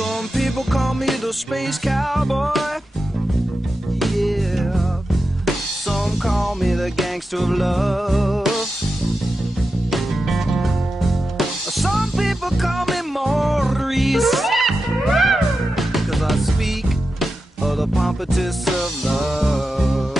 Some people call me the space cowboy. Yeah. Some call me the gangster of love. Some people call me Maurice. Cause I speak of the pompatus of love.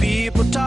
People talk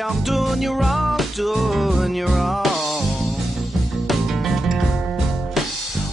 I'm doing you wrong, doing you wrong.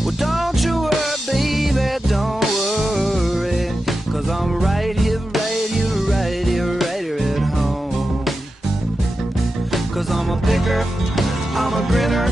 Well, don't you worry, baby, don't worry. Cause I'm right here, right here, right here, right here at home. Cause I'm a picker, I'm a grinner,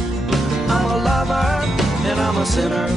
I'm a lover, and I'm a sinner.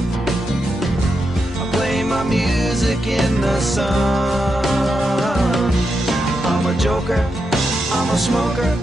I play my music in the sun. I'm a joker, I'm a smoker,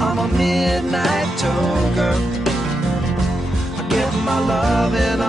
I'm a midnight toker. I get my love and